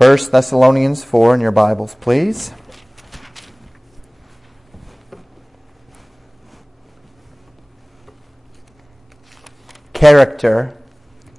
1 Thessalonians 4 in your Bibles, please. Character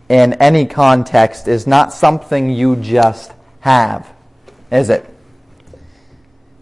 in any context is not something you just have, is it?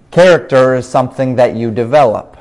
Character is something that you develop.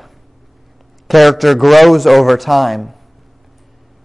Character grows over time.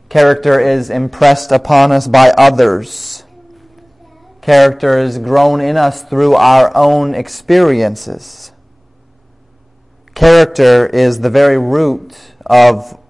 Character is impressed upon us by others Character is grown in us through our own experiences. Character is the very root of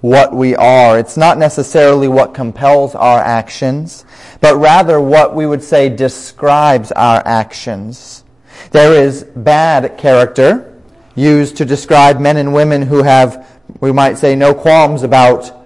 what we are. It's not necessarily what compels our actions, but rather what we would say describes our actions. There is bad character used to describe men and women who have, we might say, no qualms about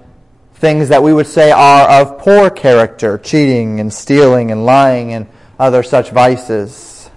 things that we would say are of poor character, cheating and stealing and lying and other such vices.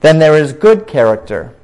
Then there is good character,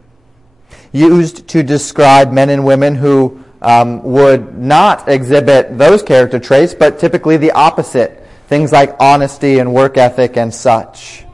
used to describe men and women who um, would not exhibit those character traits, but typically the opposite, things like honesty and work ethic and such.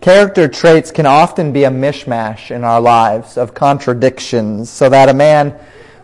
Character traits can often be a mishmash in our lives of contradictions, so that a man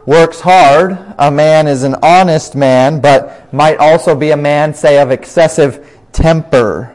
works hard, a man is an honest man, but might also be a man, say, of excessive temper.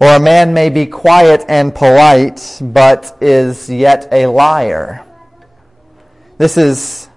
Or a man may be quiet and polite, but is yet a liar. This is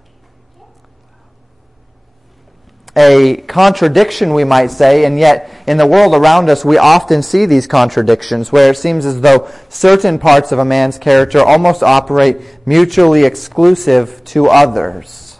a contradiction, we might say, and yet in the world around us, we often see these contradictions where it seems as though certain parts of a man's character almost operate mutually exclusive to others.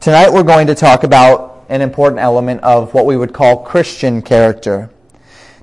Tonight we're going to talk about an important element of what we would call Christian character.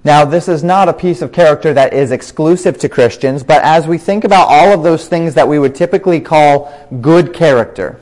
Now, this is not a piece of character that is exclusive to Christians, but as we think about all of those things that we would typically call good character,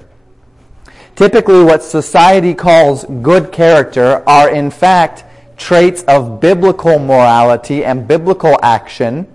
Typically, what society calls good character are in fact traits of biblical morality and biblical action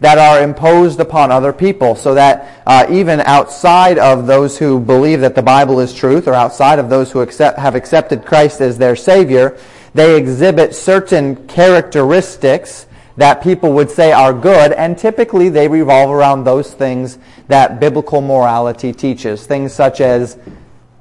that are imposed upon other people so that uh, even outside of those who believe that the Bible is truth or outside of those who accept, have accepted Christ as their Savior, they exhibit certain characteristics that people would say are good, and typically they revolve around those things that biblical morality teaches. Things such as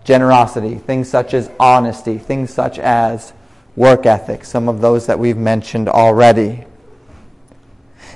generosity, things such as honesty, things such as work ethic, some of those that we've mentioned already.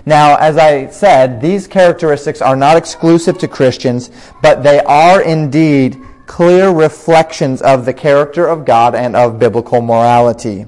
Now, as I said, these characteristics are not exclusive to Christians, but they are indeed clear reflections of the character of God and of biblical morality.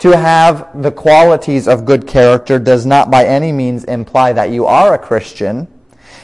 To have the qualities of good character does not by any means imply that you are a Christian.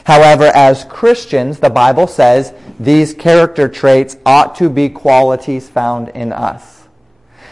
However, as Christians, the Bible says these character traits ought to be qualities found in us.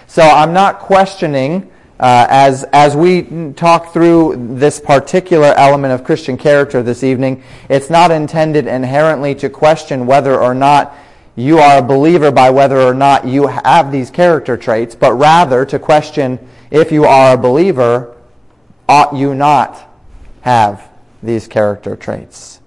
So I'm not questioning, uh, as, as we talk through this particular element of Christian character this evening, it's not intended inherently to question whether or not you are a believer by whether or not you have these character traits, but rather to question if you are a believer, ought you not have these character traits.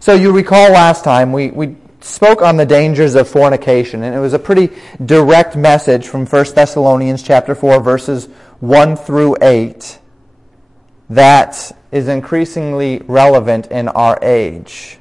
So you recall last time we, we spoke on the dangers of fornication, and it was a pretty direct message from 1 Thessalonians chapter 4, verses 1 through 8, that is increasingly relevant in our age.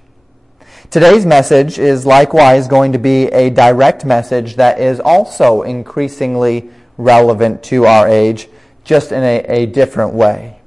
Today's message is likewise going to be a direct message that is also increasingly relevant to our age, just in a, a different way.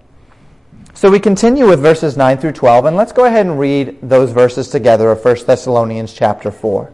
So we continue with verses 9 through 12, and let's go ahead and read those verses together of 1 Thessalonians chapter 4.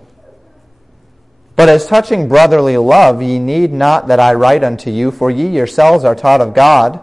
But as touching brotherly love, ye need not that I write unto you, for ye yourselves are taught of God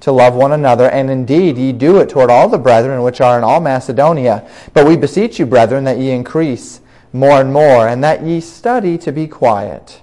to love one another, and indeed ye do it toward all the brethren which are in all Macedonia. But we beseech you, brethren, that ye increase more and more, and that ye study to be quiet,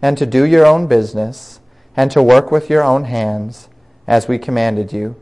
and to do your own business, and to work with your own hands, as we commanded you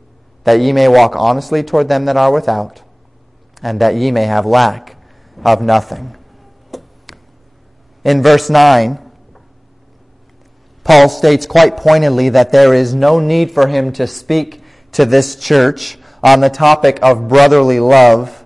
that ye may walk honestly toward them that are without, and that ye may have lack of nothing. In verse 9, Paul states quite pointedly that there is no need for him to speak to this church on the topic of brotherly love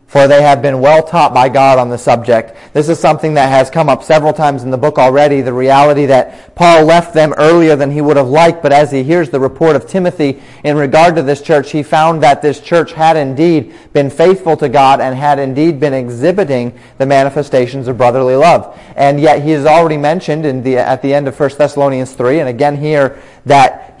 for they have been well taught by God on the subject. This is something that has come up several times in the book already, the reality that Paul left them earlier than he would have liked, but as he hears the report of Timothy in regard to this church, he found that this church had indeed been faithful to God and had indeed been exhibiting the manifestations of brotherly love. And yet he has already mentioned the, at the end of 1 Thessalonians 3, and again here, that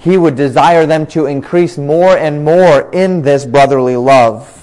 he would desire them to increase more and more in this brotherly love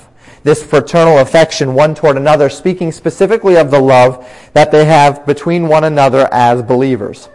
this fraternal affection one toward another, speaking specifically of the love that they have between one another as believers.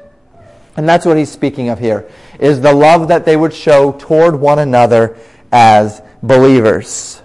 And that's what he's speaking of here, is the love that they would show toward one another as believers.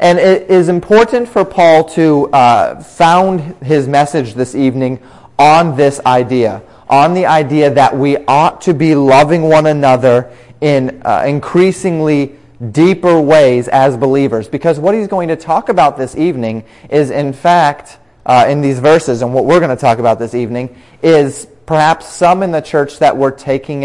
And it is important for Paul to uh, found his message this evening on this idea, on the idea that we ought to be loving one another in uh, increasingly deeper ways as believers. Because what he's going to talk about this evening is, in fact, uh, in these verses, and what we're going to talk about this evening, is perhaps some in the church that were taking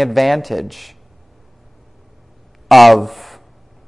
advantage of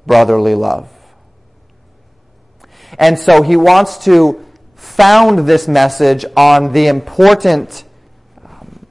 brotherly love. And so he wants to found this message on the important um,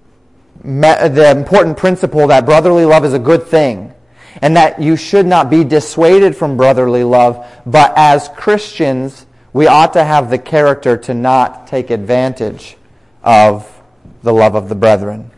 the important principle that brotherly love is a good thing and that you should not be dissuaded from brotherly love, but as Christians, we ought to have the character to not take advantage of the love of the brethren.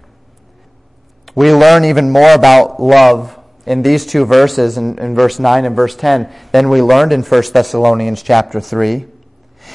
We learn even more about love in these two verses, in, in verse 9 and verse 10, than we learned in 1 Thessalonians chapter 3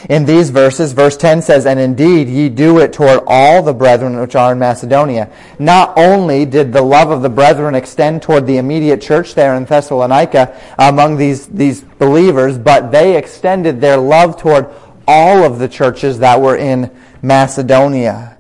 in these verses. Verse 10 says, And indeed ye do it toward all the brethren which are in Macedonia. Not only did the love of the brethren extend toward the immediate church there in Thessalonica among these, these believers, but they extended their love toward all of the churches that were in Macedonia.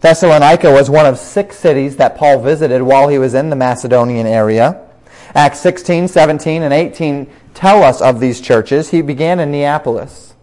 Thessalonica was one of six cities that Paul visited while he was in the Macedonian area. Acts 16, 17, and 18 tell us of these churches. He began in Neapolis.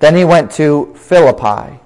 Then he went to Philippi.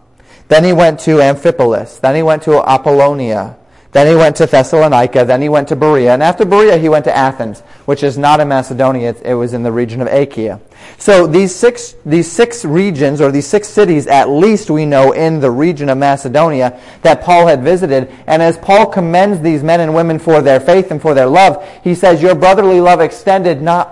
Then he went to Amphipolis. Then he went to Apollonia. Then he went to Thessalonica. Then he went to Berea. And after Berea, he went to Athens, which is not in Macedonia. It was in the region of Achaia. So these six, these six regions, or these six cities, at least we know in the region of Macedonia, that Paul had visited. And as Paul commends these men and women for their faith and for their love, he says, Your brotherly love extended not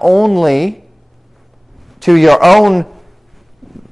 only to your own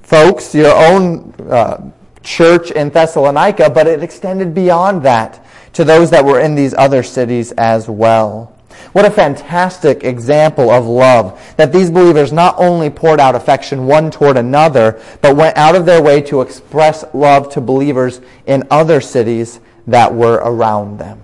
folks, your own uh, church in Thessalonica, but it extended beyond that to those that were in these other cities as well. What a fantastic example of love that these believers not only poured out affection one toward another, but went out of their way to express love to believers in other cities that were around them.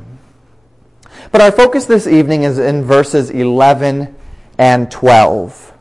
But our focus this evening is in verses 11 and 12.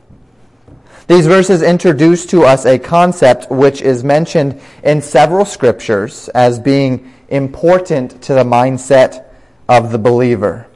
These verses introduce to us a concept which is mentioned in several scriptures as being important to the mindset of the believer.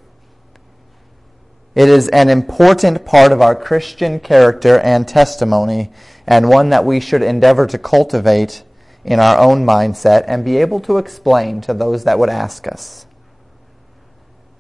It is an important part of our Christian character and testimony, and one that we should endeavor to cultivate in our own mindset and be able to explain to those that would ask us.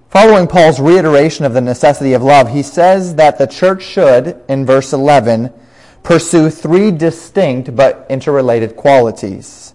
Following Paul's reiteration of the necessity of love, he says that the church should, in verse 11, pursue three distinct but interrelated qualities.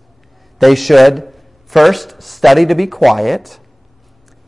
They should, first, study to be quiet,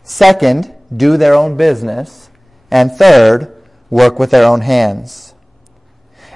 second, do their own business, and third, work with their own hands.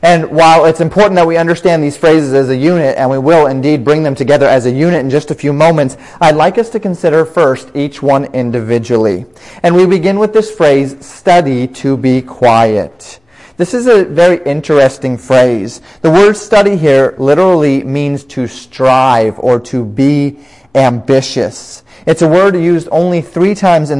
And while it's important that we understand these phrases as a unit, and we will indeed bring them together as a unit in just a few moments, I'd like us to consider first each one individually. And we begin with this phrase, study to be quiet. This is a very interesting phrase. The word study here literally means to strive or to be ambitious. It's a word used only three times in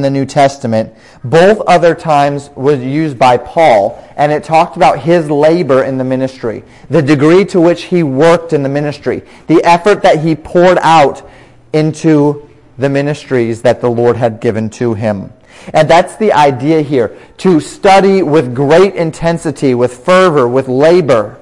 the New Testament. Both other times was used by Paul, and it talked about his labor in the ministry, the degree to which he worked in the ministry, the effort that he poured out into the ministries that the Lord had given to him. And that's the idea here. To study with great intensity, with fervor, with labor.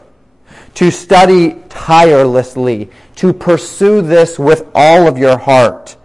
To study tirelessly. To pursue this with all of your heart.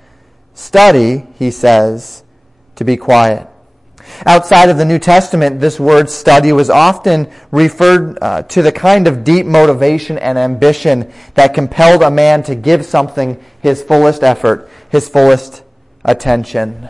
Study, he says, to be quiet. Outside of the New Testament, this word study was often referred uh, to the kind of deep motivation and ambition that compelled a man to give something his fullest effort, his fullest attention.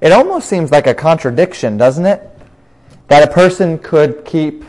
It almost seems like a contradiction, doesn't it? That a person could keep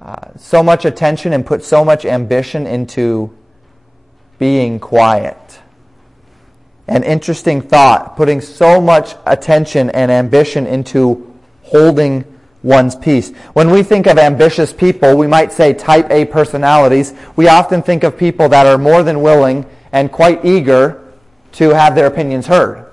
uh, so much attention and put so much ambition into being quiet. An interesting thought, putting so much attention and ambition into holding one's peace. When we think of ambitious people, we might say type A personalities. We often think of people that are more than willing and quite eager to have their opinions heard.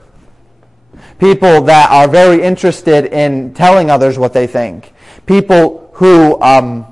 People that are very interested in telling others what they think. People who um,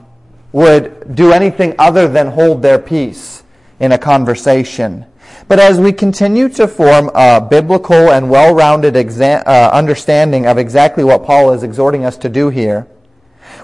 would do anything other than hold their peace in a conversation. But as we continue to form a biblical and well-rounded exa- uh, understanding of exactly what Paul is exhorting us to do here,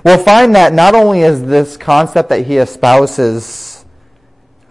we'll find that not only is this concept that he espouses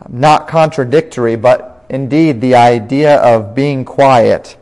not contradictory, but indeed the idea of being quiet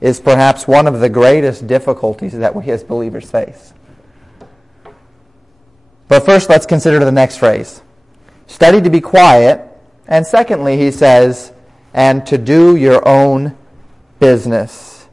is perhaps one of the greatest difficulties that we as believers face. But first, let's consider the next phrase. Study to be quiet. And secondly, he says, and to do your own business.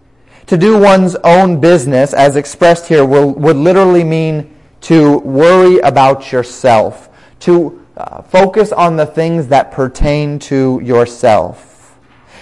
To do one's own business, as expressed here, will, would literally mean to worry about yourself, to uh, focus on the things that pertain to yourself.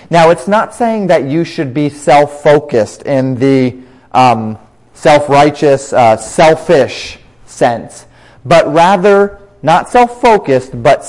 Now, it's not saying that you should be self-focused in the um, self-righteous, uh, selfish sense but rather not self-focused, but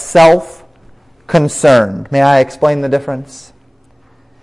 self-concerned. May I explain the difference?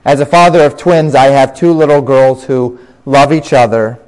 As a father of twins, I have two little girls who love each other,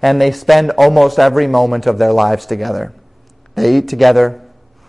and they spend almost every moment of their lives together. They eat together,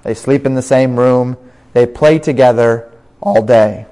they sleep in the same room, they play together all day.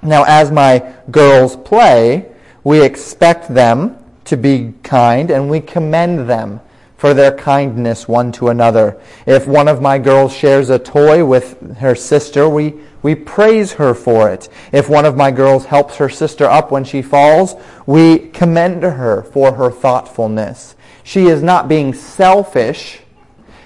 Now, as my girls play, we expect them to be kind and we commend them for their kindness one to another. If one of my girls shares a toy with her sister, we, we praise her for it. If one of my girls helps her sister up when she falls, we commend her for her thoughtfulness. She is not being selfish.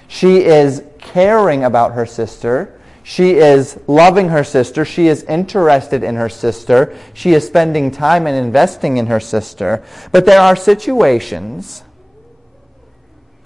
She is caring about her sister. She is loving her sister. She is interested in her sister. She is spending time and investing in her sister. But there are situations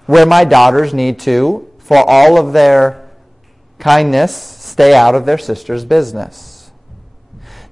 where my daughters need to, for all of their kindness, stay out of their sister's business.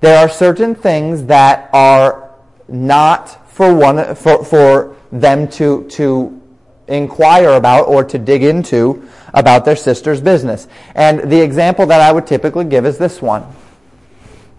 There are certain things that are not for one for, for them to to inquire about or to dig into about their sister's business. And the example that I would typically give is this one.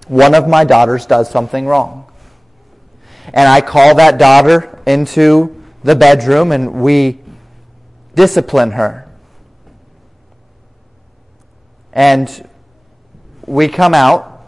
One of my daughters does something wrong. And I call that daughter into the bedroom and we discipline her. And we come out,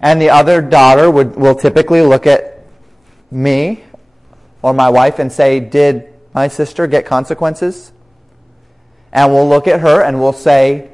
and the other daughter would, will typically look at me or my wife and say, Did my sister get consequences? And we'll look at her and we'll say,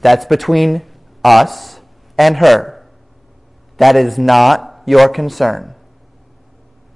That's between us and her. That is not your concern.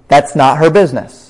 That's not her business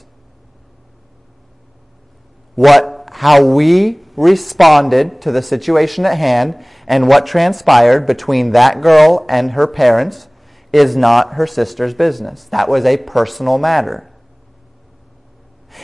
what, how we responded to the situation at hand and what transpired between that girl and her parents is not her sister's business. That was a personal matter.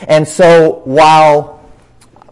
And so while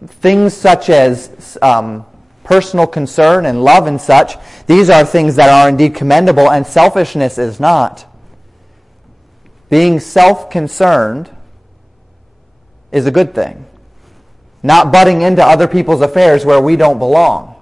things such as um, personal concern and love and such, these are things that are indeed commendable and selfishness is not. Being self-concerned is a good thing not butting into other people's affairs where we don't belong,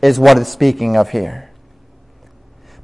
is what it's speaking of here.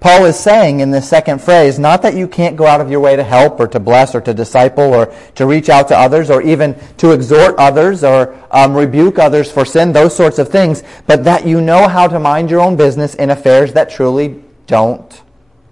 Paul is saying in this second phrase, not that you can't go out of your way to help or to bless or to disciple or to reach out to others or even to exhort others or um, rebuke others for sin, those sorts of things, but that you know how to mind your own business in affairs that truly don't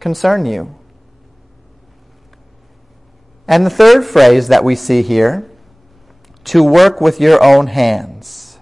concern you. And the third phrase that we see here to work with your own hands.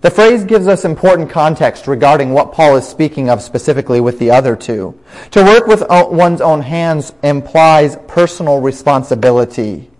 The phrase gives us important context regarding what Paul is speaking of specifically with the other two. To work with one's own hands implies personal responsibility.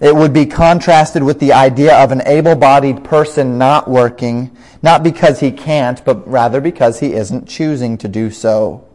It would be contrasted with the idea of an able-bodied person not working, not because he can't, but rather because he isn't choosing to do so.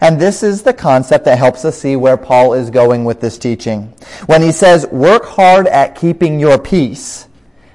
And this is the concept that helps us see where Paul is going with this teaching. When he says, work hard at keeping your peace,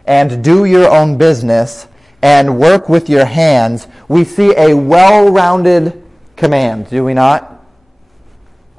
and do your own business and work with your hands, we see a well-rounded command, do we not?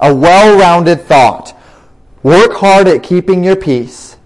A well-rounded thought. Work hard at keeping your peace,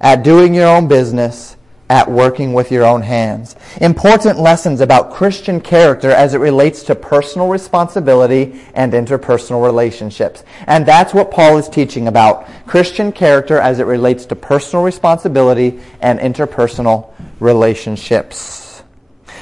at doing your own business, at working with your own hands. Important lessons about Christian character as it relates to personal responsibility and interpersonal relationships. And that's what Paul is teaching about. Christian character as it relates to personal responsibility and interpersonal relationships.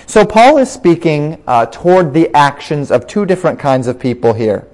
So Paul is speaking uh, toward the actions of two different kinds of people here.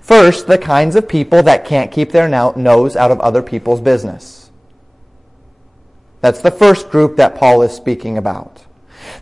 First, the kinds of people that can't keep their nose out of other people's business. That's the first group that Paul is speaking about.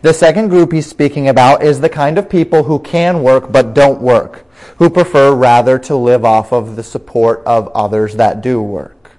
The second group he's speaking about is the kind of people who can work but don't work, who prefer rather to live off of the support of others that do work.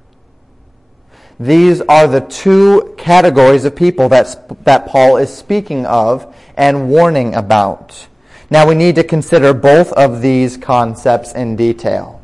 These are the two categories of people that, that Paul is speaking of and warning about. Now we need to consider both of these concepts in detail.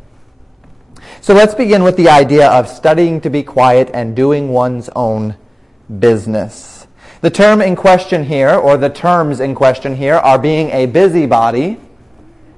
So let's begin with the idea of studying to be quiet and doing one's own business. The term in question here, or the terms in question here, are being a busybody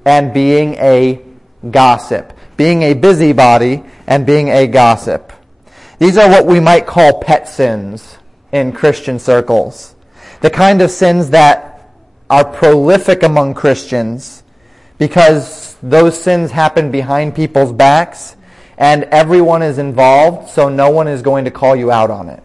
and being a gossip. Being a busybody and being a gossip. These are what we might call pet sins in Christian circles. The kind of sins that are prolific among Christians because those sins happen behind people's backs and everyone is involved, so no one is going to call you out on it.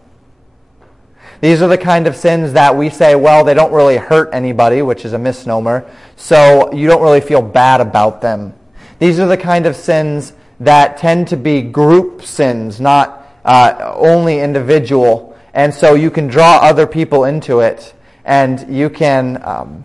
These are the kind of sins that we say, well, they don't really hurt anybody, which is a misnomer, so you don't really feel bad about them. These are the kind of sins that tend to be group sins, not uh, only individual. And so you can draw other people into it, and you can um,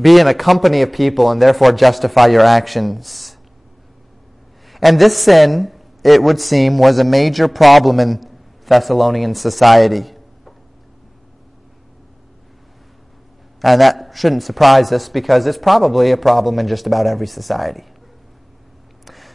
be in a company of people and therefore justify your actions. And this sin, it would seem, was a major problem in Thessalonian society. And that shouldn't surprise us because it's probably a problem in just about every society.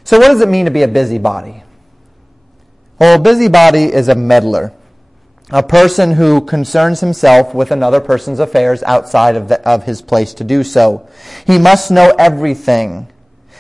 So what does it mean to be a busybody? Well, a busybody is a meddler, a person who concerns himself with another person's affairs outside of, the, of his place to do so. He must know everything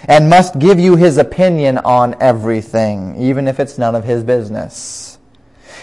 and must give you his opinion on everything, even if it's none of his business.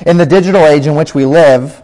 In the digital age in which we live,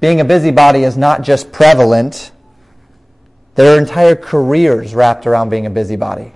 being a busybody is not just prevalent, there are entire careers wrapped around being a busybody.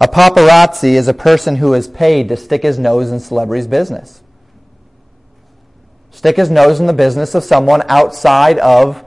A paparazzi is a person who is paid to stick his nose in celebrities' business. Stick his nose in the business of someone outside of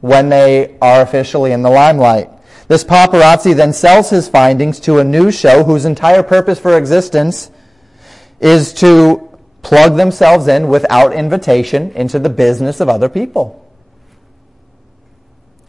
when they are officially in the limelight. This paparazzi then sells his findings to a news show whose entire purpose for existence is to plug themselves in without invitation into the business of other people.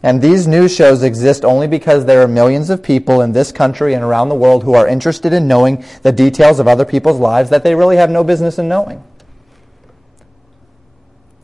And these news shows exist only because there are millions of people in this country and around the world who are interested in knowing the details of other people's lives that they really have no business in knowing.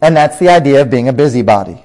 And that's the idea of being a busybody.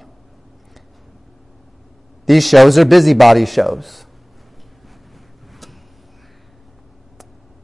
These shows are busybody shows.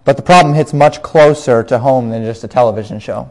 But the problem hits much closer to home than just a television show.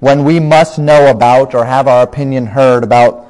When we must know about or have our opinion heard about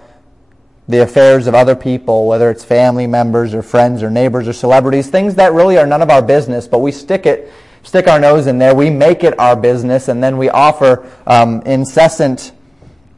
the affairs of other people, whether it's family members or friends or neighbors or celebrities, things that really are none of our business, but we stick it, stick our nose in there, we make it our business, and then we offer um, incessant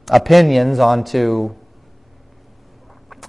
opinions onto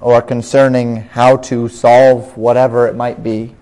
or concerning how to solve whatever it might be.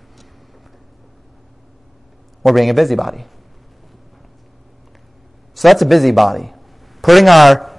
We're being a busybody. So that's a busybody. Putting our,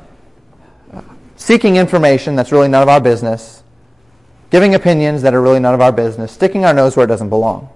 seeking information that's really none of our business, giving opinions that are really none of our business, sticking our nose where it doesn't belong.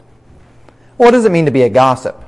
What does it mean to be a gossip?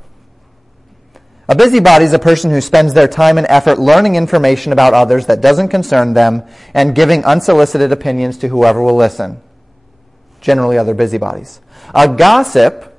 A busybody is a person who spends their time and effort learning information about others that doesn't concern them and giving unsolicited opinions to whoever will listen. Generally other busybodies. A gossip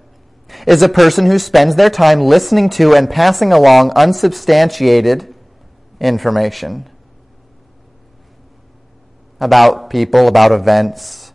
is a person who spends their time listening to and passing along unsubstantiated information about people, about events,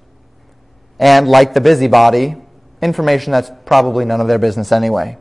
and like the busybody, information that's probably none of their business anyway.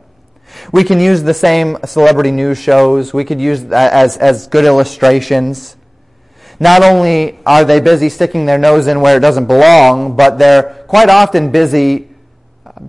We can use the same celebrity news shows. We could use as, as good illustrations. Not only are they busy sticking their nose in where it doesn't belong, but they're quite often busy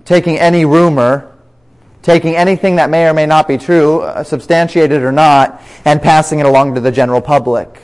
taking any rumor, taking anything that may or may not be true, uh, substantiated or not, and passing it along to the general public.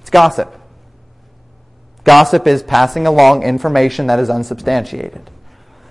It's gossip. Gossip is passing along information that is unsubstantiated,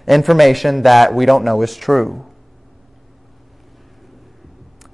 information that we don't know is true.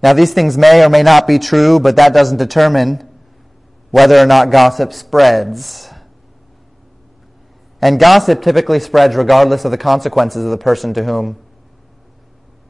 Now, these things may or may not be true, but that doesn't determine whether or not gossip spreads. And gossip typically spreads regardless of the consequences of the person to whom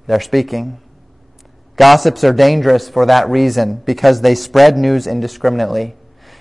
they're speaking. Gossips are dangerous for that reason because they spread news indiscriminately.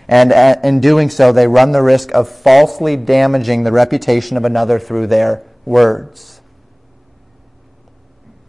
And uh, in doing so, they run the risk of falsely damaging the reputation of another through their words.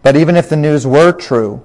But even if the news were true,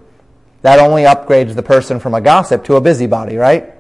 that only upgrades the person from a gossip to a busybody, right?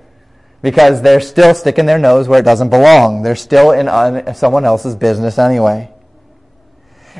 Because they're still sticking their nose where it doesn't belong. They're still in un- someone else's business anyway.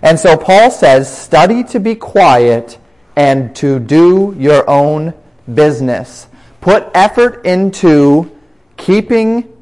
And so Paul says, study to be quiet and to do your own business. Put effort into keeping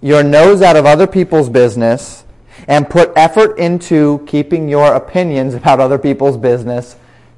your nose out of other people's business and put effort into keeping your opinions about other people's business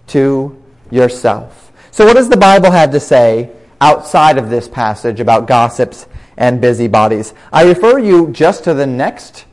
to yourself. So, what does the Bible have to say outside of this passage about gossips and busybodies? I refer you just to the next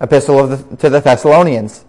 epistle the, to the Thessalonians.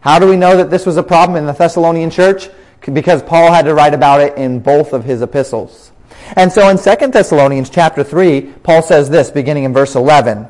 How do we know that this was a problem in the Thessalonian church? Because Paul had to write about it in both of his epistles. And so in 2 Thessalonians chapter 3, Paul says this, beginning in verse 11.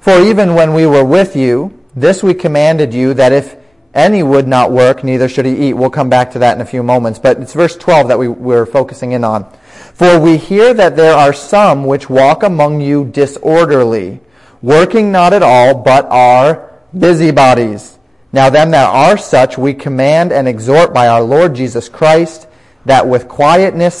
For even when we were with you, this we commanded you that if any would not work, neither should he eat. We'll come back to that in a few moments. But it's verse 12 that we, we're focusing in on. For we hear that there are some which walk among you disorderly, working not at all, but are busybodies. Now them that are such we command and exhort by our Lord Jesus Christ, that with quietness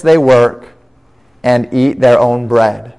they work and eat their own bread.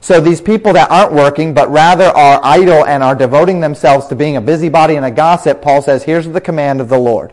So these people that aren't working, but rather are idle and are devoting themselves to being a busybody and a gossip, Paul says, here's the command of the Lord.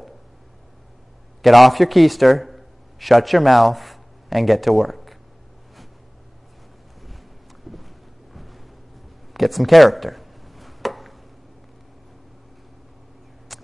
Get off your keister, shut your mouth, and get to work. Get some character.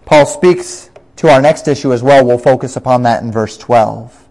Paul speaks to our next issue as well. We'll focus upon that in verse 12.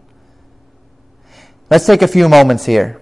Let's take a few moments here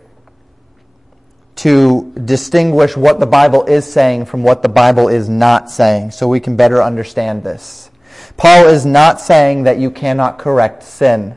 to distinguish what the Bible is saying from what the Bible is not saying so we can better understand this. Paul is not saying that you cannot correct sin.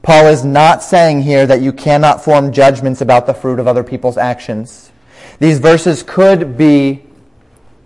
Paul is not saying here that you cannot form judgments about the fruit of other people's actions. These verses could be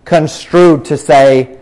construed to say,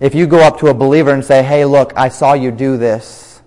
if you go up to a believer and say, hey, look, I saw you do this,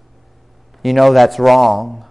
you know that's wrong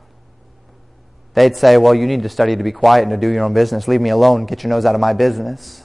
they'd say, well, you need to study to be quiet and to do your own business. Leave me alone. Get your nose out of my business.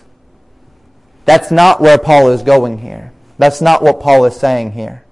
That's not where Paul is going here. That's not what Paul is saying here.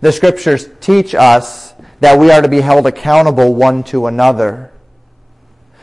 The scriptures teach us that we are to be held accountable one to another.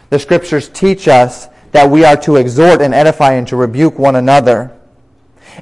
The scriptures teach us that we are to exhort and edify and to rebuke one another.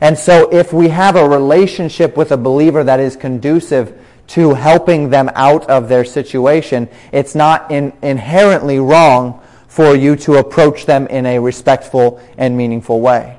And so if we have a relationship with a believer that is conducive to helping them out of their situation, it's not in, inherently wrong for you to approach them in a respectful and meaningful way.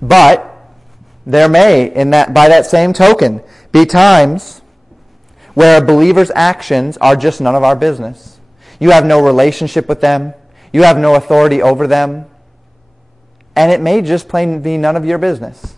But there may, in that, by that same token, be times where a believer's actions are just none of our business. You have no relationship with them. You have no authority over them. And it may just plain be none of your business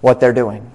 what they're doing.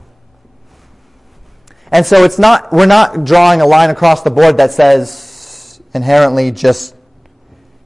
And so it's not, we're not drawing a line across the board that says inherently just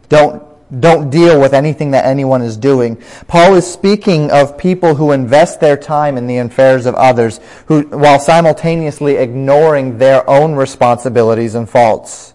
don't don't deal with anything that anyone is doing. Paul is speaking of people who invest their time in the affairs of others, who, while simultaneously ignoring their own responsibilities and faults.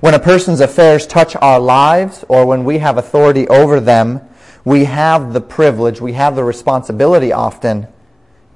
When a person's affairs touch our lives, or when we have authority over them, we have the privilege, we have the responsibility often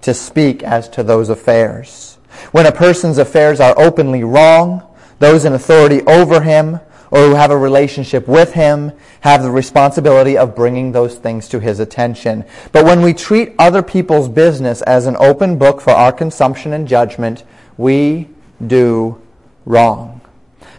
to speak as to those affairs. When a person's affairs are openly wrong, those in authority over him or who have a relationship with him have the responsibility of bringing those things to his attention. But when we treat other people's business as an open book for our consumption and judgment, we do wrong.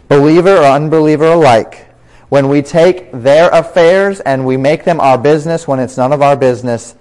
Believer or unbeliever alike, when we take their affairs and we make them our business when it's none of our business,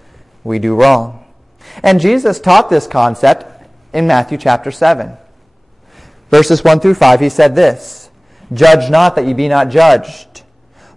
we do wrong. And Jesus taught this concept in Matthew chapter 7. Verses 1 through 5, he said this. Judge not that ye be not judged.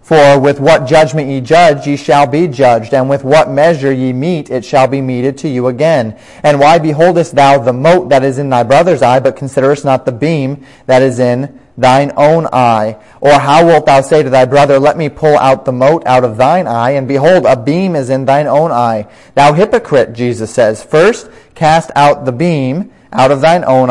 For with what judgment ye judge, ye shall be judged, and with what measure ye mete, it shall be meted to you again. And why beholdest thou the mote that is in thy brother's eye, but considerest not the beam that is in thine own eye? Or how wilt thou say to thy brother, Let me pull out the mote out of thine eye, and behold, a beam is in thine own eye? Thou hypocrite, Jesus says, first cast out the beam, out of thine own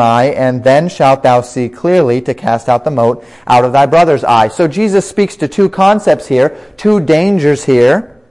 eye, and then shalt thou see clearly to cast out the mote out of thy brother's eye. So Jesus speaks to two concepts here, two dangers here.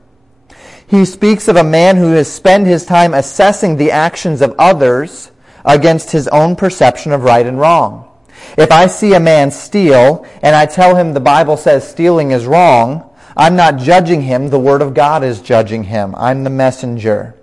He speaks of a man who has spent his time assessing the actions of others against his own perception of right and wrong. If I see a man steal and I tell him the Bible says stealing is wrong, I'm not judging him, the Word of God is judging him. I'm the messenger.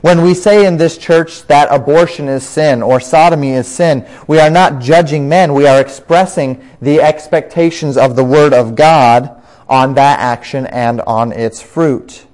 When we say in this church that abortion is sin or sodomy is sin, we are not judging men. We are expressing the expectations of the Word of God on that action and on its fruit.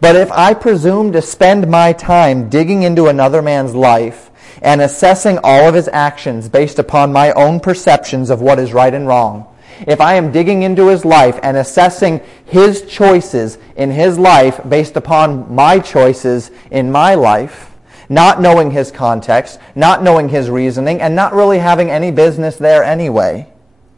But if I presume to spend my time digging into another man's life and assessing all of his actions based upon my own perceptions of what is right and wrong, if I am digging into his life and assessing his choices in his life based upon my choices in my life, not knowing his context, not knowing his reasoning, and not really having any business there anyway,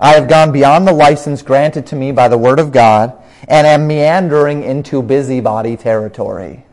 I have gone beyond the license granted to me by the Word of God and am meandering into busybody territory.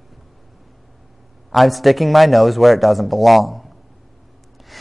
I'm sticking my nose where it doesn't belong.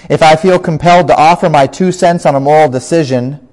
If I feel compelled to offer my two cents on a moral decision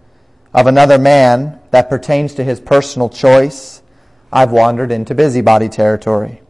of another man that pertains to his personal choice, I've wandered into busybody territory.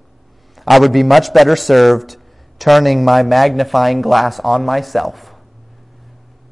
I would be much better served turning my magnifying glass on myself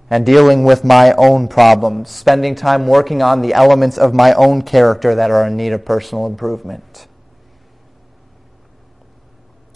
and dealing with my own problems, spending time working on the elements of my own character that are in need of personal improvement.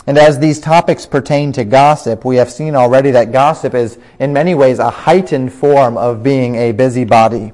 And as these topics pertain to gossip, we have seen already that gossip is in many ways a heightened form of being a busybody.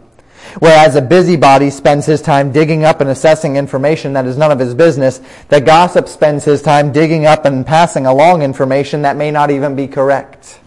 Whereas a busybody spends his time digging up and assessing information that is none of his business, the gossip spends his time digging up and passing along information that may not even be correct,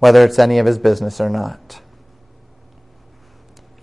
whether it's any of his business or not.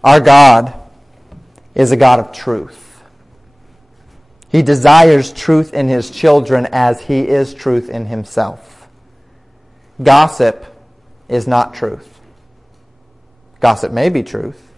Our God is a God of truth. He desires truth in his children as he is truth in himself. Gossip is not truth. Gossip may be truth,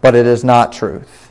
but it is not truth.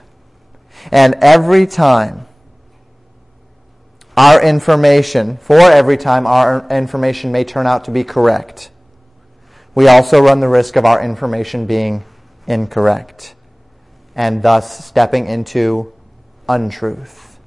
And every time our information, for every time our information may turn out to be correct, we also run the risk of our information being incorrect and thus stepping into untruth.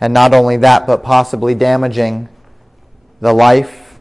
And not only that, but possibly damaging the life,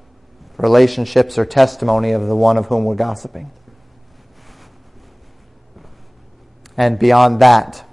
relationships, or testimony of the one of whom we're gossiping. And beyond that,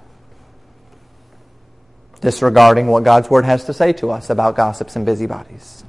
disregarding what God's Word has to say to us about gossips and busybodies.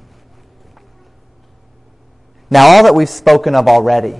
Now, all that we've spoken of already,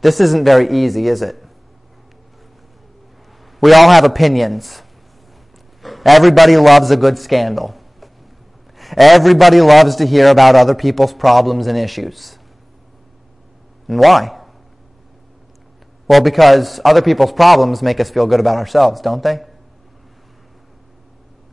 this isn't very easy, is it? We all have opinions. Everybody loves a good scandal. Everybody loves to hear about other people's problems and issues. And why? Well, because other people's problems make us feel good about ourselves, don't they?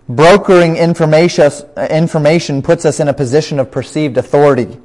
Brokering information, puts us in a position of perceived authority,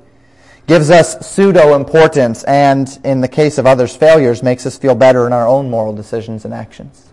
gives us pseudo importance, and in the case of others' failures, makes us feel better in our own moral decisions and actions.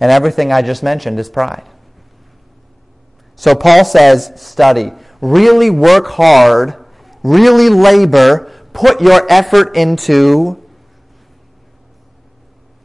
And everything I just mentioned is pride. So Paul says, study. Really work hard, really labor, put your effort into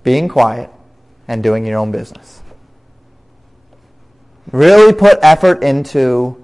being quiet and doing your own business. Really put effort into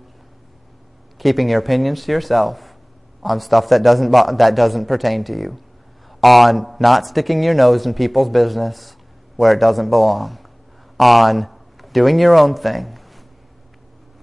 keeping your opinions to yourself on stuff that doesn't, that doesn't pertain to you, on not sticking your nose in people's business where it doesn't belong, on doing your own thing,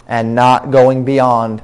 and not going beyond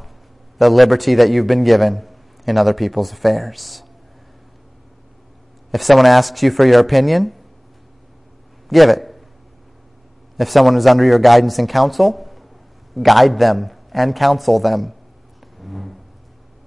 the liberty that you've been given in other people's affairs. If someone asks you for your opinion, give it. If someone is under your guidance and counsel, guide them and counsel them.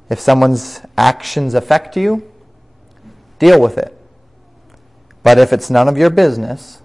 If someone's actions affect you, deal with it. But if it's none of your business,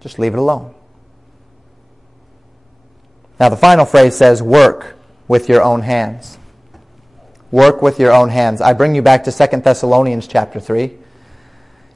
just leave it alone. Now, the final phrase says, work with your own hands. Work with your own hands. I bring you back to 2 Thessalonians chapter 3.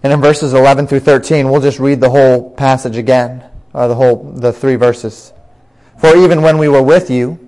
And in verses 11 through 13, we'll just read the whole passage again, or the whole, the three verses. For even when we were with you,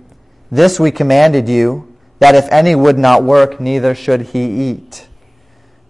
this we commanded you, that if any would not work, neither should he eat.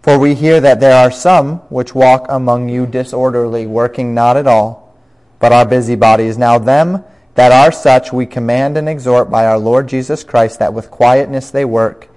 For we hear that there are some which walk among you disorderly, working not at all, but are busybodies. Now them that are such we command and exhort by our Lord Jesus Christ that with quietness they work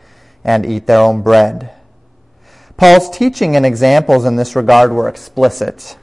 and eat their own bread. Paul's teaching and examples in this regard were explicit.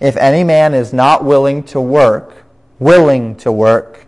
If any man is not willing to work, willing to work,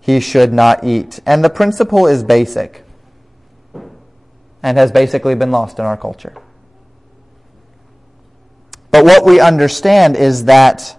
he should not eat. And the principle is basic and has basically been lost in our culture. But what we understand is that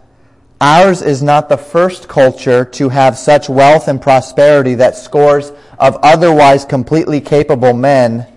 ours is not the first culture to have such wealth and prosperity that scores of otherwise completely capable men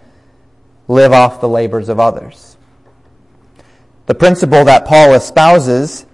live off the labors of others. The principle that Paul espouses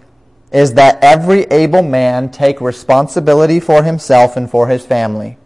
is that every able man take responsibility for himself and for his family,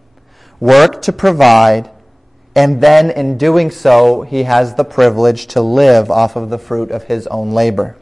work to provide, and then in doing so, he has the privilege to live off of the fruit of his own labor.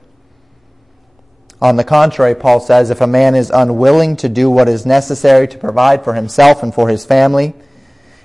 On the contrary, Paul says, if a man is unwilling to do what is necessary to provide for himself and for his family,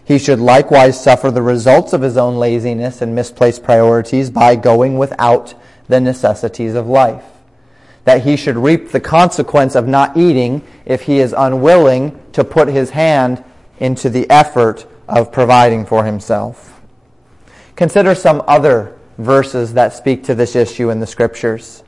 he should likewise suffer the results of his own laziness and misplaced priorities by going without the necessities of life that he should reap the consequence of not eating if he is unwilling to put his hand into the effort of providing for himself. Consider some other verses that speak to this issue in the scriptures.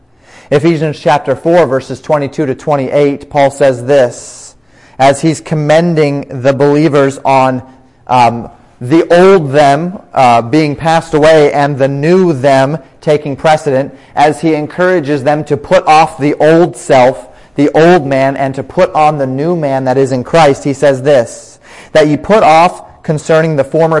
Ephesians chapter 4 verses 22 to 28, Paul says this, as he's commending the believers on um, the old them uh, being passed away and the new them taking precedent as he encourages them to put off the old self, the old man, and to put on the new man that is in Christ. He says this, that you put off concerning the former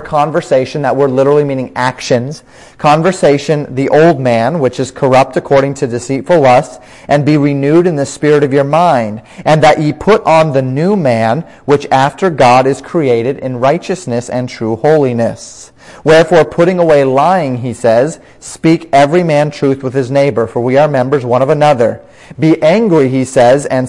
conversation, that word literally meaning actions. Conversation, the old man, which is corrupt according to deceitful lusts, and be renewed in the spirit of your mind, and that ye put on the new man, which after God is created in righteousness and true holiness. Wherefore, putting away lying, he says, speak every man truth with his neighbor, for we are members one of another. Be angry, he says, and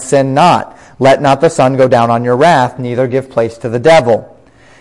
sin not. Let not the sun go down on your wrath, neither give place to the devil.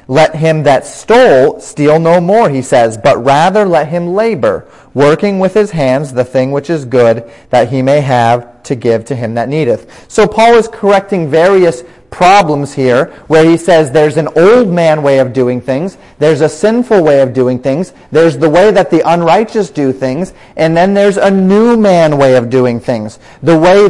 Let him that stole steal no more, he says, but rather let him labor, working with his hands the thing which is good, that he may have to give to him that needeth. So Paul is correcting various problems here where he says there's an old man way of doing things, there's a sinful way of doing things, there's the way that the unrighteous do things, and then there's a new man way of doing things. The way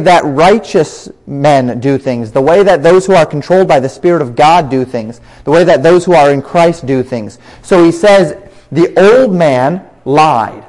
that righteous men do things, the way that those who are controlled by the Spirit of God do things, the way that those who are in Christ do things. So he says the old man lied.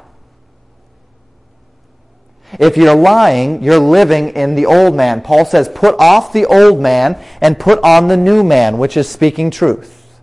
If you're lying, you're living in the old man. Paul says, put off the old man and put on the new man, which is speaking truth.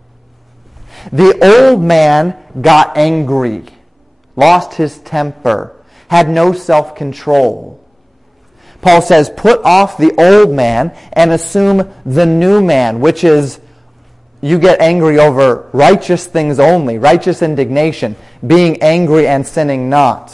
The old man got angry, lost his temper, had no self-control. Paul says, put off the old man and assume the new man, which is You get angry over righteous things only, righteous indignation, being angry and sinning not.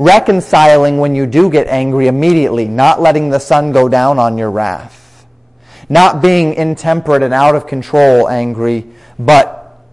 Reconciling when you do get angry immediately, not letting the sun go down on your wrath. Not being intemperate and out of control angry, but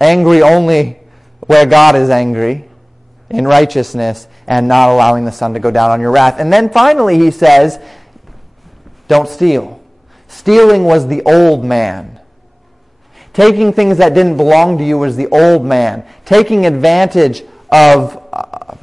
angry only where God is angry in righteousness and not allowing the sun to go down on your wrath. And then finally he says, don't steal. Stealing was the old man. Taking things that didn't belong to you was the old man. Taking advantage of uh,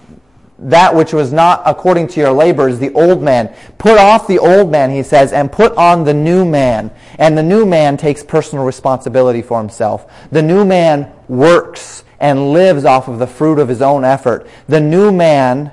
that which was not according to your labor is the old man. Put off the old man, he says, and put on the new man. And the new man takes personal responsibility for himself. The new man works and lives off of the fruit of his own effort. The new man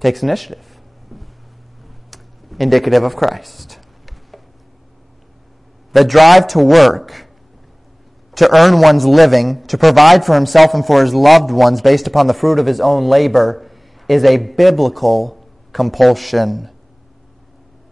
takes initiative, indicative of Christ. The drive to work, to earn one's living, to provide for himself and for his loved ones based upon the fruit of his own labor is a biblical compulsion.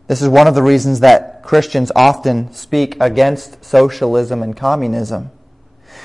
This is one of the reasons that Christians often speak against socialism and communism.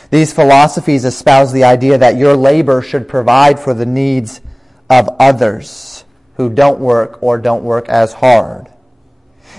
These philosophies espouse the idea that your labor should provide for the needs of others who don't work or don't work as hard.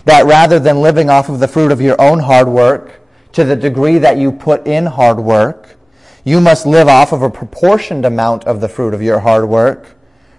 That rather than living off of the fruit of your own hard work to the degree that you put in hard work, you must live off of a proportioned amount of the fruit of your hard work,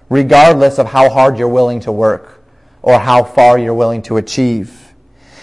regardless of how hard you're willing to work or how far you're willing to achieve.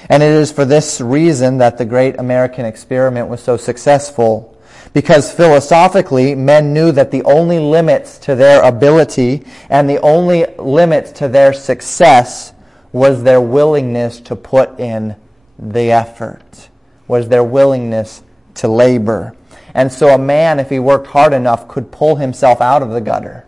And it is for this reason that the great American experiment was so successful. Because philosophically, men knew that the only limits to their ability and the only limits to their success was their willingness to put in the effort, was their willingness to labor. And so a man, if he worked hard enough, could pull himself out of the gutter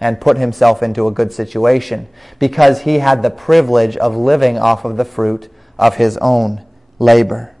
and put himself into a good situation because he had the privilege of living off of the fruit of his own labor.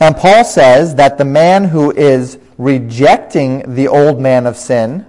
And Paul says that the man who is rejecting the old man of sin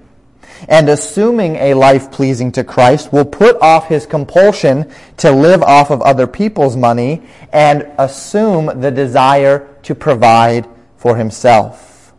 and assuming a life pleasing to Christ will put off his compulsion to live off of other people's money and assume the desire to provide for himself.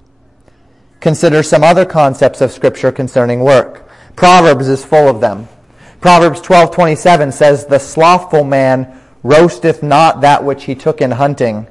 Consider some other concepts of Scripture concerning work. Proverbs is full of them. Proverbs 12:27 says, "The slothful man roasteth not that which he took in hunting,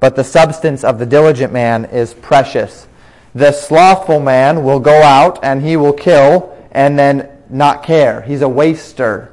but the substance of the diligent man is precious." The slothful man will go out and he will kill and then not care. He's a waster.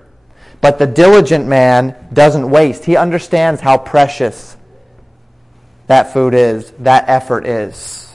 But the diligent man doesn't waste. He understands how precious that food is, that effort is.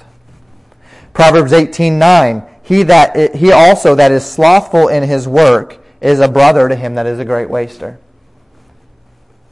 Proverbs 18:9 he that he also that is slothful in his work is a brother to him that is a great waster.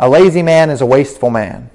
A lazy man is a wasteful man.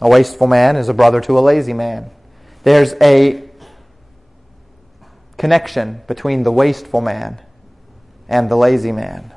A wasteful man is a brother to a lazy man. There's a connection between the wasteful man and the lazy man.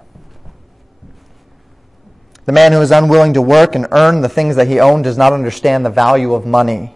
The man who is unwilling to work and earn the things that he owns does not understand the value of money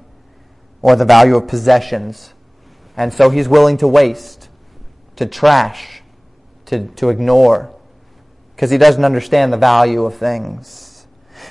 or the value of possessions and so he's willing to waste, to trash, to, to ignore, because he doesn't understand the value of things.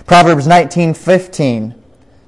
Proverbs 19:15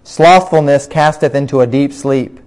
Slothfulness casteth into a deep sleep,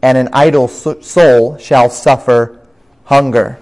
and an idle soul shall suffer hunger.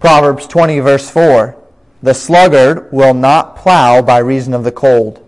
Proverbs 20 verse 4 The sluggard will not plow by reason of the cold.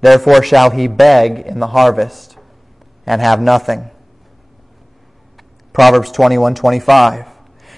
Therefore shall he beg in the harvest and have nothing. Proverbs 21:25.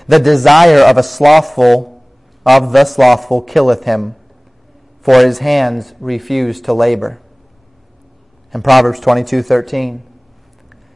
The desire of a slothful of the slothful killeth him, for his hands refuse to labor. And Proverbs 22:13.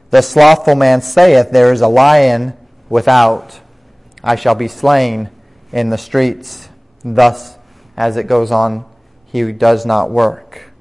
The slothful man saith, There is a lion without. I shall be slain in the streets. Thus, as it goes on, he does not work.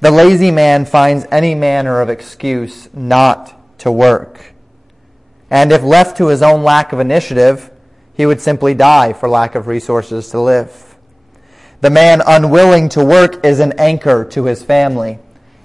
The lazy man finds any manner of excuse not to work. And if left to his own lack of initiative, he would simply die for lack of resources to live. The man unwilling to work is an anchor to his family,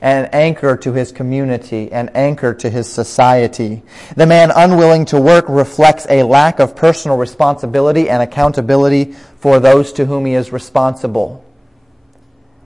an anchor to his community, an anchor to his society. The man unwilling to work reflects a lack of personal responsibility and accountability for those to whom he is responsible.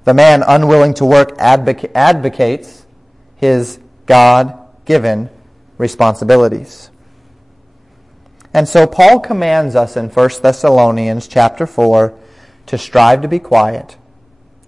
The man unwilling to work advocates his God given responsibilities. And so Paul commands us in 1 Thessalonians chapter 4 to strive to be quiet,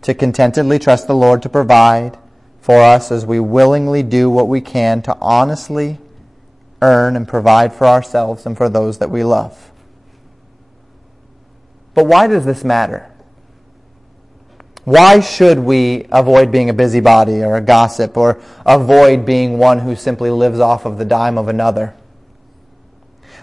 to contentedly trust the Lord to provide for us as we willingly do what we can to honestly earn and provide for ourselves and for those that we love. But why does this matter? Why should we avoid being a busybody or a gossip or avoid being one who simply lives off of the dime of another?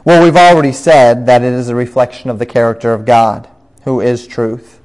Well, we've already said that it is a reflection of the character of God, who is truth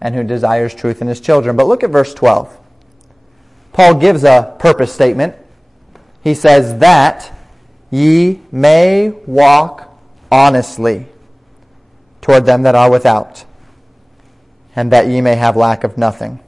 and who desires truth in his children. But look at verse 12. Paul gives a purpose statement. He says, That ye may walk honestly toward them that are without and that ye may have lack of nothing.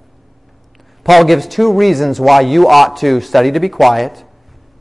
Paul gives two reasons why you ought to study to be quiet,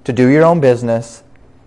to do your own business,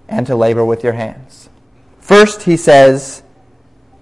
and to labor with your hands. First, he says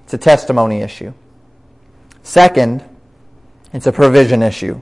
it's a testimony issue. Second, it's a provision issue.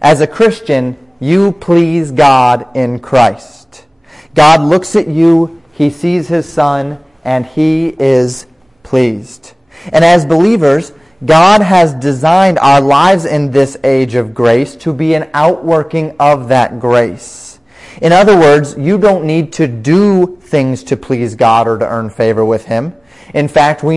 As a Christian, you please God in Christ. God looks at you, he sees his son, and he is pleased. And as believers, God has designed our lives in this age of grace to be an outworking of that grace. In other words, you don't need to do things to please God or to earn favor with Him. In fact, we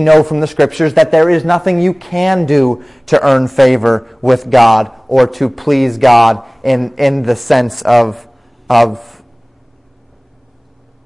know from the scriptures that there is nothing you can do to earn favor with God or to please God in, in the sense of, of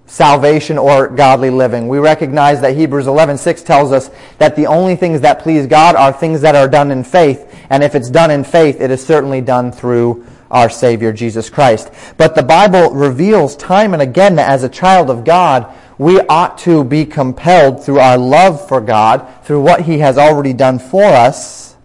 salvation or godly living. We recognize that Hebrews 11:6 tells us that the only things that please God are things that are done in faith, and if it's done in faith, it is certainly done through our Savior Jesus Christ. But the Bible reveals time and again that as a child of God, we ought to be compelled through our love for God, through what He has already done for us,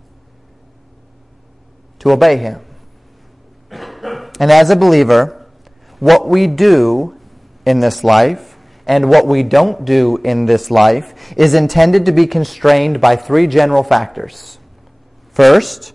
to obey Him. And as a believer, what we do in this life and what we don't do in this life is intended to be constrained by three general factors. First,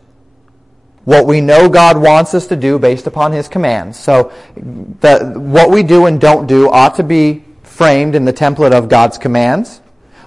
what we know God wants us to do based upon His commands. So, the, what we do and don't do ought to be framed in the template of God's commands.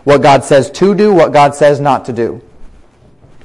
What God says to do, what God says not to do.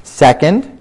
Second,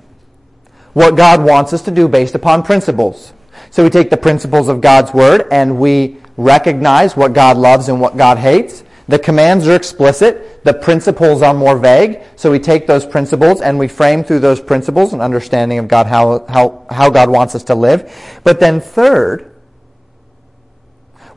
what God wants us to do based upon principles. So we take the principles of God's Word and we recognize what God loves and what God hates. The commands are explicit. The principles are more vague. So we take those principles and we frame through those principles an understanding of God, how, how, how God wants us to live. But then third,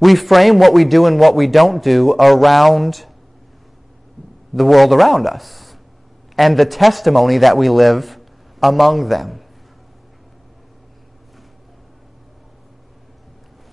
we frame what we do and what we don't do around the world around us and the testimony that we live among them.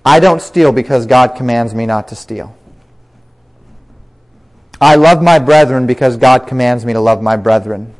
I don't steal because God commands me not to steal. I love my brethren because God commands me to love my brethren.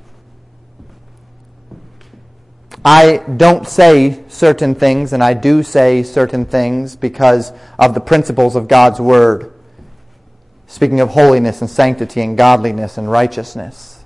I don't say certain things, and I do say certain things because of the principles of God's Word. Speaking of holiness and sanctity and godliness and righteousness.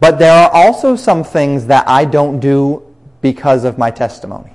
But there are also some things that I don't do because of my testimony.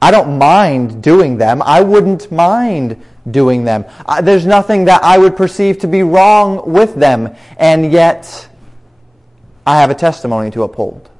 I don't mind doing them. I wouldn't mind doing them. I, there's nothing that I would perceive to be wrong with them, and yet I have a testimony to uphold.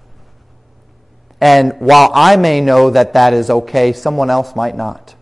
And while I may know that that is okay, someone else might not.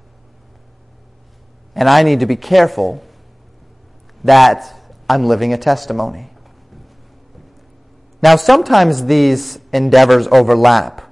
And I need to be careful that I'm living a testimony. Now, sometimes these endeavors overlap.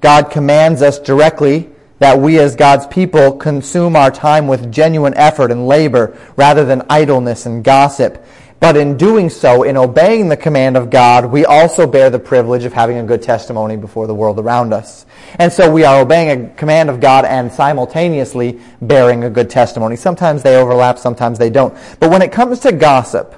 God commands us directly that we as God's people consume our time with genuine effort and labor rather than idleness and gossip. But in doing so, in obeying the command of God, we also bear the privilege of having a good testimony before the world around us. And so we are obeying a command of God and simultaneously bearing a good testimony. Sometimes they overlap, sometimes they don't. But when it comes to gossip,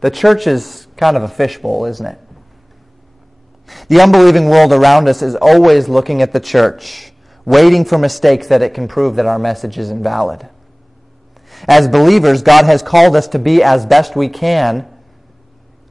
the church is kind of a fishbowl, isn't it? The unbelieving world around us is always looking at the church waiting for mistakes that it can prove that our message is invalid. As believers, God has called us to be as best we can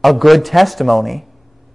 a good testimony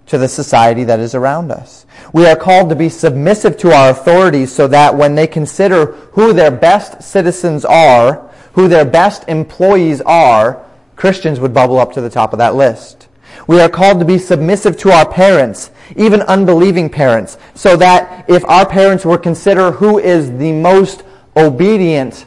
to the society that is around us. We are called to be submissive to our authorities so that when they consider who their best citizens are, who their best employees are, Christians would bubble up to the top of that list. We are called to be submissive to our parents, even unbelieving parents, so that if our parents were consider who is the most obedient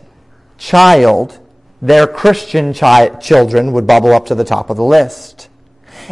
child, their Christian chi- children would bubble up to the top of the list.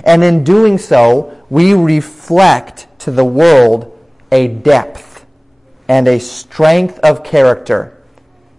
And in doing so, we reflect to the world a depth and a strength of character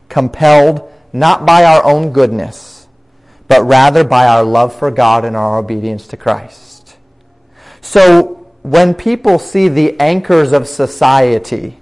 compelled not by our own goodness, but rather by our love for God and our obedience to Christ. So when people see the anchors of society,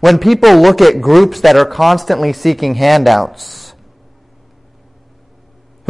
when people look at groups that are constantly seeking handouts,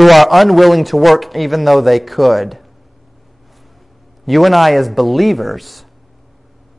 who are unwilling to work even though they could, you and I, as believers,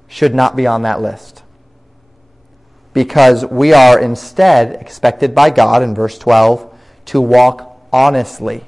should not be on that list. Because we are instead expected by God in verse 12 to walk honestly,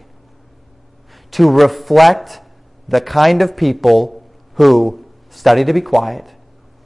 to reflect the kind of people who study to be quiet,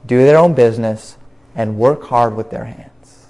do their own business, and work hard with their hands.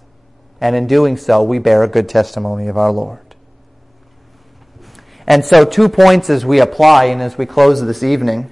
And in doing so, we bear a good testimony of our Lord. And so, two points as we apply and as we close this evening.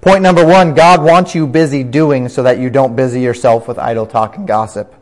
Point number one God wants you busy doing so that you don't busy yourself with idle talk and gossip.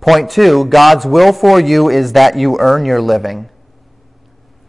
Point two God's will for you is that you earn your living,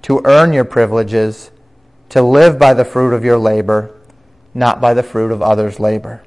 to earn your privileges, to live by the fruit of your labor, not by the fruit of others' labor.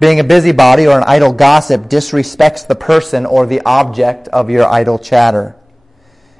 Being a busybody or an idle gossip disrespects the person or the object of your idle chatter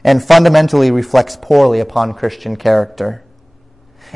and fundamentally reflects poorly upon Christian character.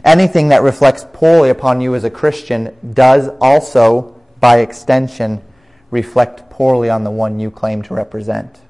Anything that reflects poorly upon you as a Christian does also, by extension, reflect poorly on the one you claim to represent.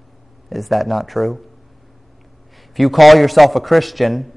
Is that not true? If you call yourself a Christian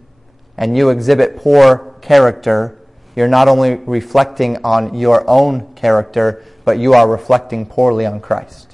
and you exhibit poor character, you're not only reflecting on your own character, but you are reflecting poorly on Christ.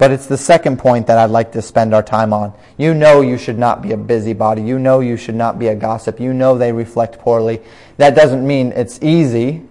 But it's the second point that I'd like to spend our time on. You know you should not be a busybody. You know you should not be a gossip. You know they reflect poorly. That doesn't mean it's easy,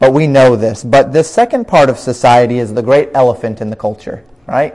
but we know this. But the second part of society is the great elephant in the culture, right?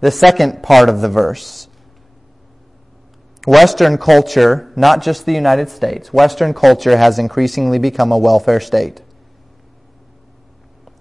The second part of the verse. Western culture, not just the United States, Western culture has increasingly become a welfare state.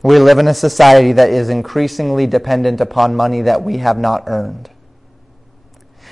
We live in a society that is increasingly dependent upon money that we have not earned.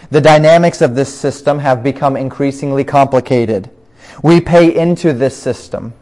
The dynamics of this system have become increasingly complicated. We pay into this system.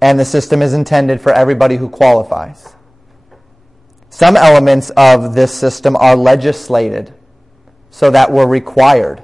And the system is intended for everybody who qualifies. Some elements of this system are legislated so that we're required,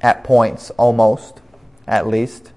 at points almost, at least,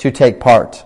to take part.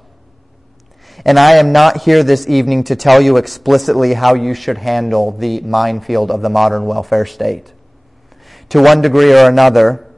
And I am not here this evening to tell you explicitly how you should handle the minefield of the modern welfare state. To one degree or another,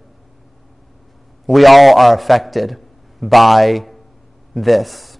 we all are affected by this.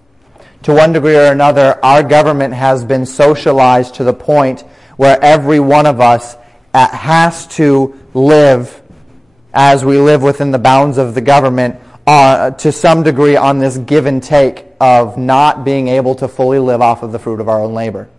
To one degree or another, our government has been socialized to the point where every one of us uh, has to live as we live within the bounds of the government uh, to some degree on this give and take of not being able to fully live off of the fruit of our own labor.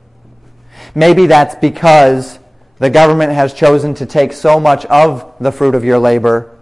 Maybe that's because the government has chosen to take so much of the fruit of your labor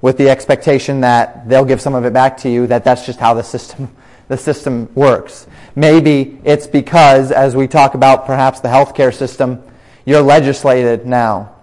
with the expectation that they'll give some of it back to you, that that's just how the system, the system works. Maybe it's because, as we talk about perhaps the healthcare system, you're legislated now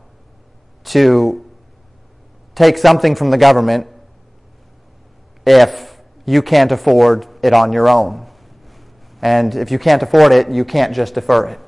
to take something from the government if you can't afford it on your own. And if you can't afford it, you can't just defer it.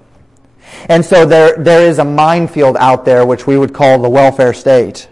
And so there, there is a minefield out there which we would call the welfare state.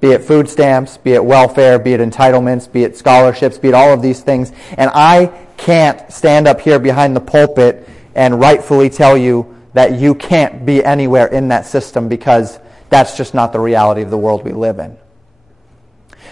Be it food stamps, be it welfare, be it entitlements, be it scholarships, be it all of these things. And I can't stand up here behind the pulpit and rightfully tell you that you can't be anywhere in that system because that's just not the reality of the world we live in.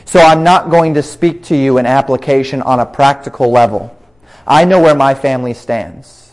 So I'm not going to speak to you in application on a practical level. I know where my family stands.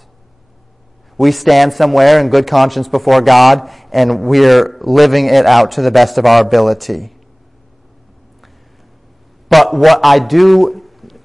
We stand somewhere in good conscience before God and we're living it out to the best of our ability. But what I do,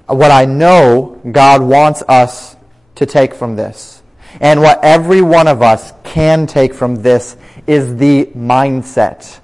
what I know God wants us to take from this, and what every one of us can take from this is the mindset,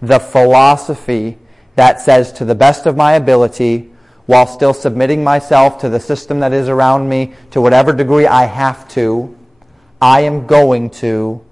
the philosophy that says to the best of my ability, while still submitting myself to the system that is around me to whatever degree I have to, I am going to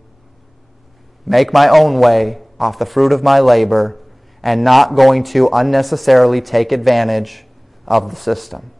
make my own way off the fruit of my labor and not going to unnecessarily take advantage of the system.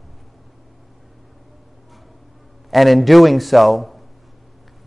And in doing so,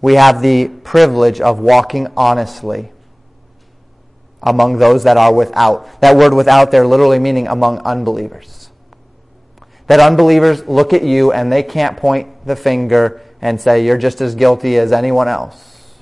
we have the privilege of walking honestly among those that are without. That word without there literally meaning among unbelievers. That unbelievers look at you and they can't point the finger and say, you're just as guilty as anyone else.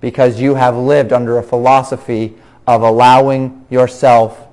Because you have lived under a philosophy of allowing yourself,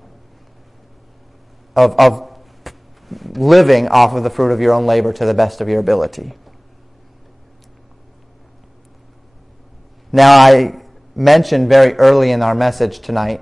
of, of living off of the fruit of your own labor to the best of your ability. Now, I mentioned very early in our message tonight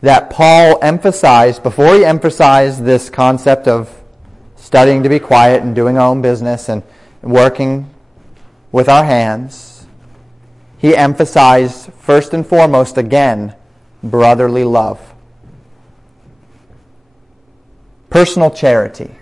that Paul emphasized, before he emphasized this concept of studying to be quiet and doing our own business and working with our hands, he emphasized first and foremost again brotherly love. Personal charity.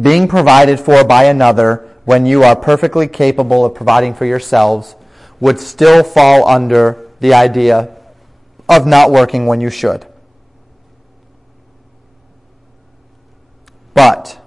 Being provided for by another when you are perfectly capable of providing for yourselves would still fall under the idea of not working when you should. But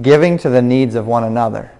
giving to the needs of one another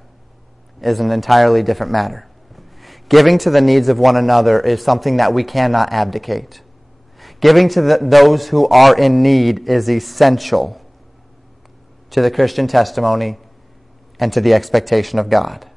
is an entirely different matter. Giving to the needs of one another is something that we cannot abdicate. Giving to the, those who are in need is essential to the Christian testimony and to the expectation of God.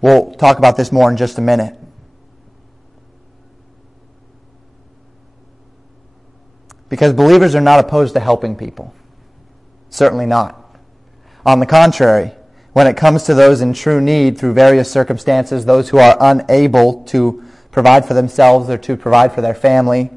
We'll talk about this more in just a minute. Because believers are not opposed to helping people. Certainly not. On the contrary, when it comes to those in true need through various circumstances, those who are unable to provide for themselves or to provide for their family,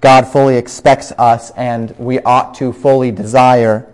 God fully expects us and we ought to fully desire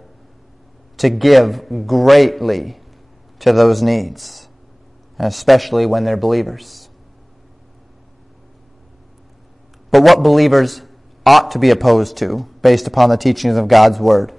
to give greatly to those needs, especially when they're believers. But what believers ought to be opposed to, based upon the teachings of God's Word,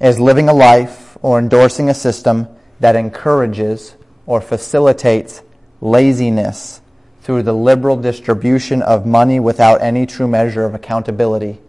is living a life or endorsing a system that encourages or facilitates laziness through the liberal distribution of money without any true measure of accountability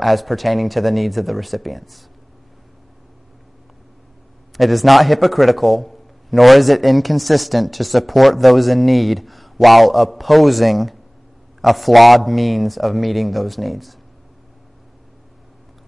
as pertaining to the needs of the recipients. It is not hypocritical, nor is it inconsistent to support those in need while opposing a flawed means of meeting those needs.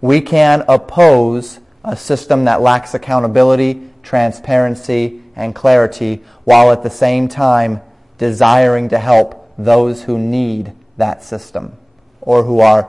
We can oppose a system that lacks accountability, transparency, and clarity, while at the same time desiring to help those who need that system or who are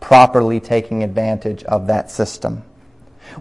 properly taking advantage of that system.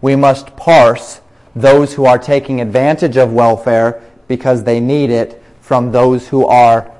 We must parse those who are taking advantage of welfare because they need it from those who are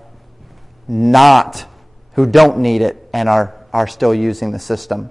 not, who don't need it and are, are still using the system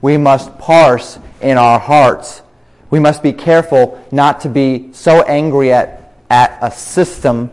we must parse in our hearts. We must be careful not to be so angry at, at a system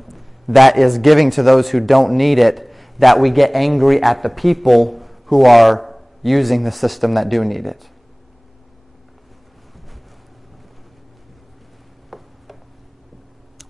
that is giving to those who don't need it that we get angry at the people who are using the system that do need it.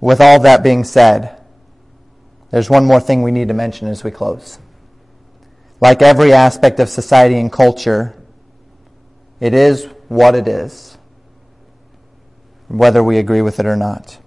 With all that being said, there's one more thing we need to mention as we close. Like every aspect of society and culture, it is what it is, whether we agree with it or not.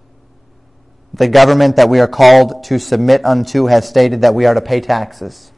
The government that we are called to submit unto has stated that we are to pay taxes,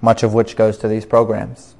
much of which goes to these programs.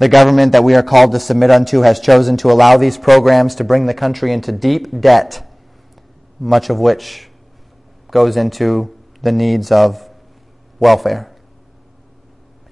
The government that we are called to submit unto has chosen to allow these programs to bring the country into deep debt, much of which goes into the needs of welfare.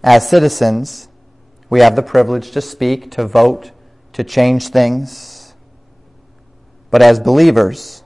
As citizens, We have the privilege to speak, to vote, to change things. But as believers,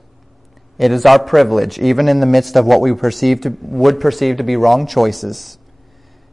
it is our privilege, even in the midst of what we perceive to, would perceive to be wrong choices,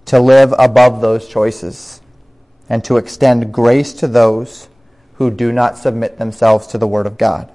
to live above those choices and to extend grace to those who do not submit themselves to the Word of God.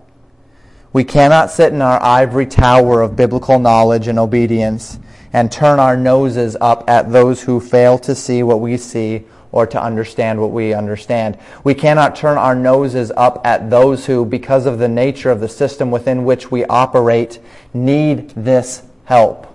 We cannot sit in our ivory tower of biblical knowledge and obedience and turn our noses up at those who fail to see what we see or to understand what we understand. We cannot turn our noses up at those who, because of the nature of the system within which we operate, need this help.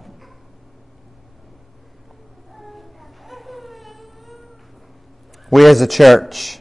We as a church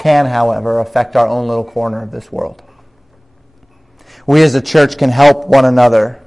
can, however, affect our own little corner of this world. We as a church can help one another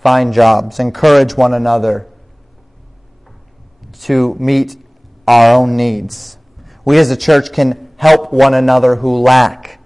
find jobs, encourage one another to meet our own needs. We as a church can help one another who lack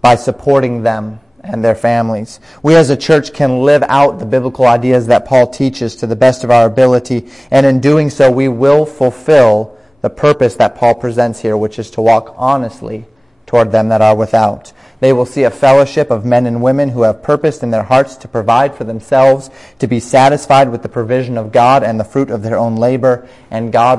by supporting them and their families. We as a church can live out the biblical ideas that Paul teaches to the best of our ability, and in doing so, we will fulfill the purpose that Paul presents here, which is to walk honestly toward them that are without. They will see a fellowship of men and women who have purposed in their hearts to provide for themselves, to be satisfied with the provision of God and the fruit of their own labor, and God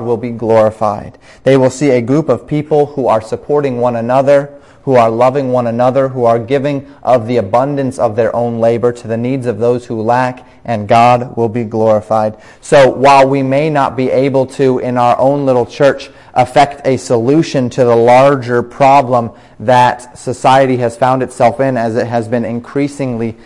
will be glorified. They will see a group of people who are supporting one another, who are loving one another, who are giving of the abundance of their own labor to the needs of those who lack, and God will be glorified. So while we may not be able to, in our own little church, affect a solution to the larger problem that society has found itself in as it has been increasingly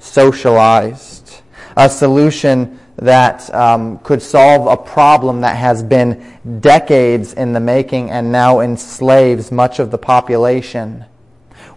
socialized, a solution that um, could solve a problem that has been decades in the making and now enslaves much of the population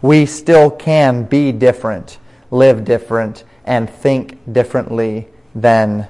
we still can be different, live different, and think differently than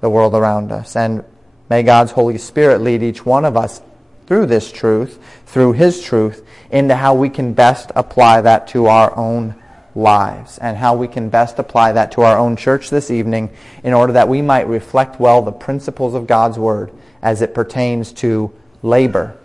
the world around us. And may God's Holy Spirit lead each one of us through this truth, through His truth, into how we can best apply that to our own lives and how we can best apply that to our own church this evening in order that we might reflect well the principles of God's Word as it pertains to labor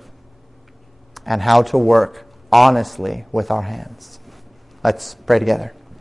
and how to work honestly with our hands. Let's pray together.